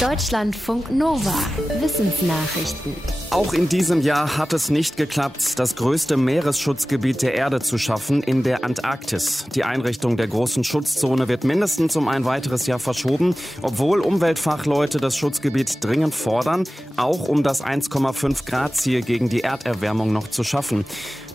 Deutschlandfunk Nova. Wissensnachrichten. Auch in diesem Jahr hat es nicht geklappt, das größte Meeresschutzgebiet der Erde zu schaffen in der Antarktis. Die Einrichtung der großen Schutzzone wird mindestens um ein weiteres Jahr verschoben, obwohl Umweltfachleute das Schutzgebiet dringend fordern, auch um das 1,5 Grad Ziel gegen die Erderwärmung noch zu schaffen.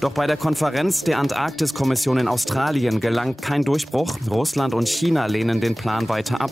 Doch bei der Konferenz der Antarktiskommission in Australien gelang kein Durchbruch. Russland und China lehnen den Plan weiter ab.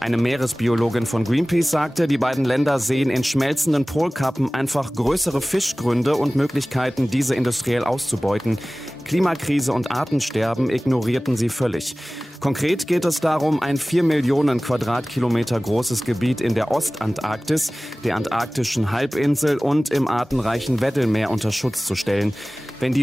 Eine Meeresbiologin von Greenpeace sagte, die beiden Länder sehen in schmelzenden Polkappen einfach größere Fischgründe und Möglichkeiten, diese industriell auszubeuten. Klimakrise und Artensterben ignorierten sie völlig. Konkret geht es darum, ein 4 Millionen Quadratkilometer großes Gebiet in der Ostantarktis, der antarktischen Halbinsel und im artenreichen Weddellmeer unter Schutz zu stellen. Wenn die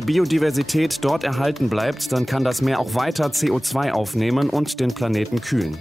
Biodiversität dort erhalten bleibt, dann kann das Meer auch weiter CO2 aufnehmen und den Planeten kühlen.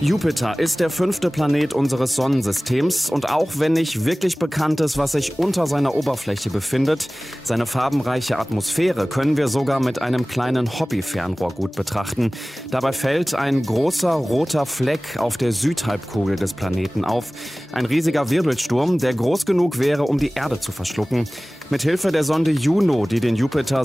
Jupiter ist der fünfte Planet unseres Sonnensystems und auch wenn nicht wirklich bekannt ist, was sich unter seiner Oberfläche befindet, seine farbenreiche Atmosphäre können wir sogar mit einem kleinen Hobbyfernrohr gut betrachten. Dabei fällt ein großer roter Fleck auf der Südhalbkugel des Planeten auf. Ein riesiger Wirbelsturm, der groß genug wäre, um die Erde zu verschlucken. Mit Hilfe der Sonde Juno, die den Jupiter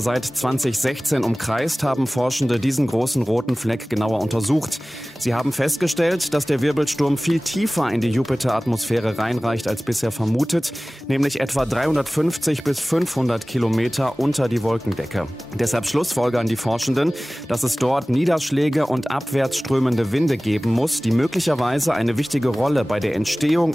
seit 2016 umkreist, haben Forschende diesen großen roten Fleck genauer untersucht. Sie haben festgestellt, dass der Wirbelsturm viel tiefer in die Jupiteratmosphäre reinreicht als bisher vermutet, nämlich etwa 350 bis 500 Kilometer unter die Wolkendecke. Deshalb schlussfolgern die Forschenden, dass es dort Niederschläge und abwärts strömende Winde geben muss, die möglicherweise eine wichtige Rolle bei der Entstehung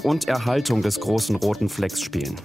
und Erhaltung des großen roten Flecks spielen.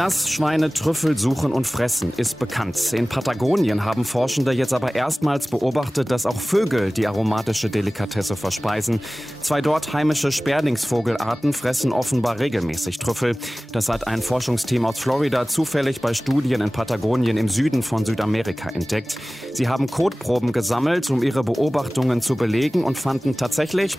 Dass Schweine Trüffel suchen und fressen, ist bekannt. In Patagonien haben Forschende jetzt aber erstmals beobachtet, dass auch Vögel die aromatische Delikatesse verspeisen. Zwei dort heimische Sperlingsvogelarten fressen offenbar regelmäßig Trüffel. Das hat ein Forschungsteam aus Florida zufällig bei Studien in Patagonien im Süden von Südamerika entdeckt. Sie haben Kotproben gesammelt, um ihre Beobachtungen zu belegen und fanden tatsächlich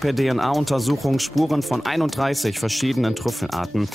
per DNA-Untersuchung Spuren von 31 verschiedenen Trüffelarten.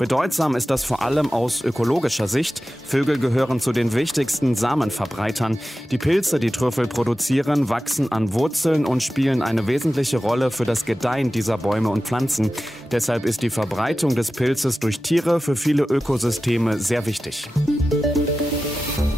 Bedeutsam ist das vor allem aus ökologischer Sicht. Vögel gehören zu den wichtigsten Samenverbreitern. Die Pilze, die Trüffel produzieren, wachsen an Wurzeln und spielen eine wesentliche Rolle für das Gedeihen dieser Bäume und Pflanzen. Deshalb ist die Verbreitung des Pilzes durch Tiere für viele Ökosysteme sehr wichtig.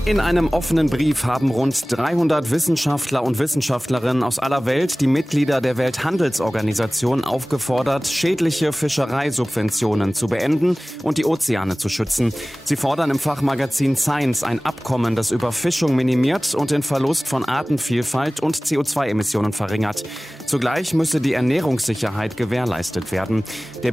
In einem offenen Brief haben rund 300 Wissenschaftler und Wissenschaftlerinnen aus aller Welt die Mitglieder der Welthandelsorganisation aufgefordert, schädliche Fischereisubventionen zu beenden und die Ozeane zu schützen. Sie fordern im Fachmagazin Science ein Abkommen, das Überfischung minimiert und den Verlust von Artenvielfalt und CO2-Emissionen verringert. Zugleich müsse die Ernährungssicherheit gewährleistet werden. Der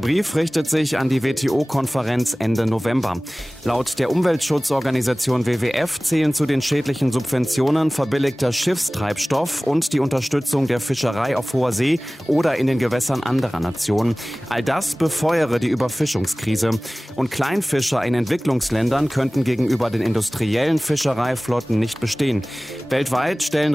Brief richtet sich an die WTO-Konferenz Ende November. Laut der Umweltschutzorganisation WWF zählen zu den schädlichen Subventionen verbilligter Schiffstreibstoff und die Unterstützung der Fischerei auf hoher See oder in den Gewässern anderer Nationen. All das befeuere die Überfischungskrise. Und Kleinfischer in Entwicklungsländern könnten gegenüber den industriellen Fischereiflotten nicht bestehen. Weltweit stellen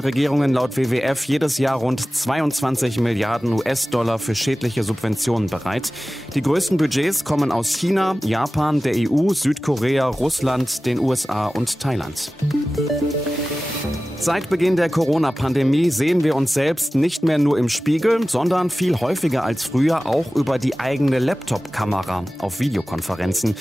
Regierungen laut WWF jedes Jahr rund 22 Milliarden US-Dollar für schädliche Subventionen bereit. Die größten Budgets kommen aus China, Japan, der EU, Südkorea, Russland, den USA und Thailand. Records. Seit Beginn der Corona-Pandemie sehen wir uns selbst nicht mehr nur im Spiegel, sondern viel häufiger als früher auch über die eigene Laptop-Kamera auf Videokonferenzen.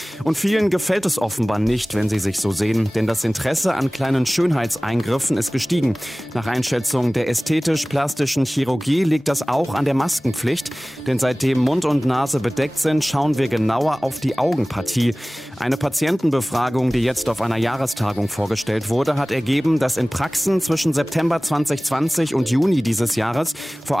Und vielen gefällt es offenbar nicht, wenn sie sich so sehen, denn das Interesse an kleinen Schönheitseingriffen ist gestiegen. Nach Einschätzung der ästhetisch-plastischen Chirurgie liegt das auch an der Maskenpflicht, denn seitdem Mund und Nase bedeckt sind, schauen wir genauer auf die Augenpartie. Eine Patientenbefragung, die jetzt auf einer Jahrestagung vorgestellt wurde, hat ergeben, dass in Praxen zwischen September 2020 und Juni dieses Jahres vor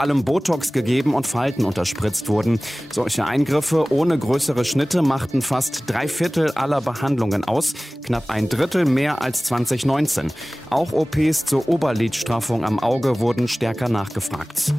allem Botox gegeben und Falten unterspritzt wurden. Solche Eingriffe ohne größere Schnitte machten fast drei Viertel aller Behandlungen aus, knapp ein Drittel mehr als 2019. Auch OPs zur Oberlidstraffung am Auge wurden stärker nachgefragt.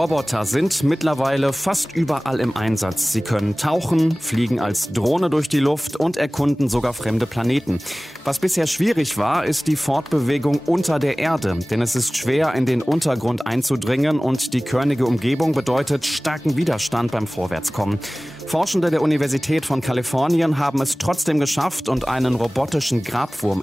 Roboter sind mittlerweile fast überall im Einsatz. Sie können tauchen, fliegen als Drohne durch die Luft und erkunden sogar fremde Planeten. Was bisher schwierig war, ist die Fortbewegung unter der Erde, denn es ist schwer, in den Untergrund einzudringen und die körnige Umgebung bedeutet starken Widerstand beim Vorwärtskommen. Forschende der Universität von Kalifornien haben es trotzdem geschafft und einen robotischen Grabwurm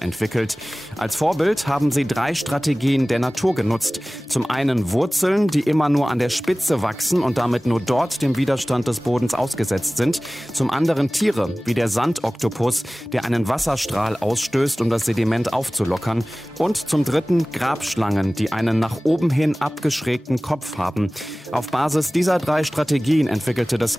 entwickelt. Als Vorbild haben sie drei Strategien der Natur genutzt. Zum einen Wurzeln, die immer nur an der Spitze wachsen und damit nur dort dem Widerstand des Bodens ausgesetzt sind. Zum anderen Tiere, wie der Sandoktopus, der einen Wasserstrahl ausstößt, um das Sediment aufzulockern. Und zum dritten Grabschlangen, die einen nach oben hin abgeschrägten Kopf haben. Auf Basis dieser drei Strategien entwickelte das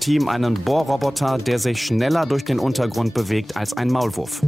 Team einen Bohr Bohrroboter, der sich schneller durch den Untergrund bewegt als ein Maulwurf.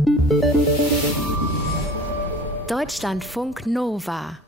Deutschlandfunk Nova